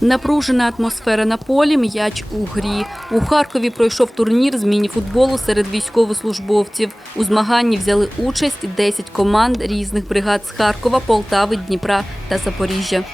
Напружена атмосфера на полі, м'яч у грі. У Харкові пройшов турнір з міні-футболу серед військовослужбовців. У змаганні взяли участь 10 команд різних бригад з Харкова, Полтави, Дніпра та Запоріжжя.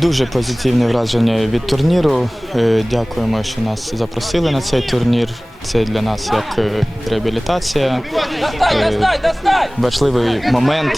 Дуже позитивне враження від турніру. Е, Дякуємо, що нас запросили на цей турнір. Це для нас як е, реабілітація, е, важливий момент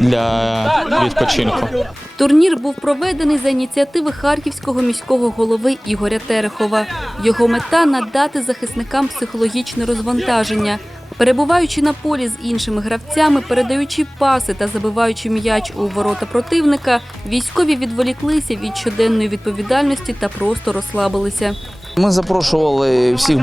для відпочинку. Турнір був проведений за ініціативи харківського міського голови Ігоря Терехова. Його мета надати захисникам психологічне розвантаження. Перебуваючи на полі з іншими гравцями, передаючи паси та забиваючи м'яч у ворота противника, військові відволіклися від щоденної відповідальності та просто розслабилися. Ми запрошували всіх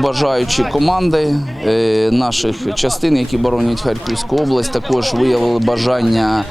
бажаючих команди е, наших частин, які боронять Харківську область. Також виявили бажання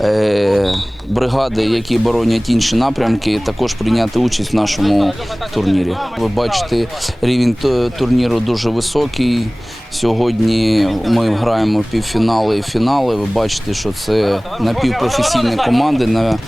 е, бригади, які боронять інші напрямки, також прийняти участь в нашому турнірі. Ви бачите, рівень турніру дуже високий. Сьогодні ми граємо півфінали і фінали. Ви бачите, що це напівпрофесійні команди, на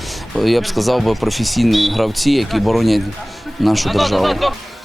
я б сказав би професійні гравці, які боронять нашу державу.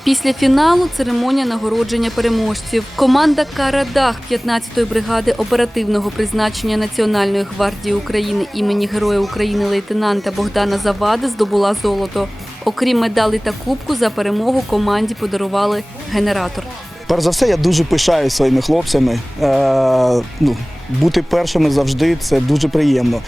Після фіналу церемонія нагородження переможців. Команда Карадах 15-ї бригади оперативного призначення Національної гвардії України імені Героя України лейтенанта Богдана Завади здобула золото. Окрім медалей та кубку, за перемогу команді подарували генератор. Перш за все, я дуже пишаю своїми хлопцями. Е, ну, бути першими завжди це дуже приємно.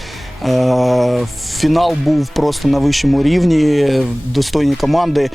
Е, фінал був просто на вищому рівні, достойні команди,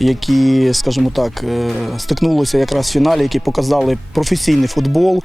які, скажімо так, е, стикнулися якраз в фіналі, які показали професійний футбол.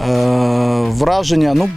Е, враження, ну,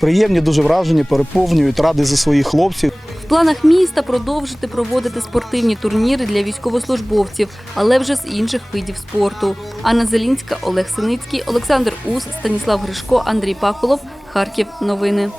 приємні дуже враження, переповнюють, радий за своїх хлопців. В планах міста продовжити проводити спортивні турніри для військовослужбовців, але вже з інших видів спорту. Анна Зелінська, Олег Синицький, Олександр Ус, Станіслав Гришко, Андрій Паколов. Харків. Новини.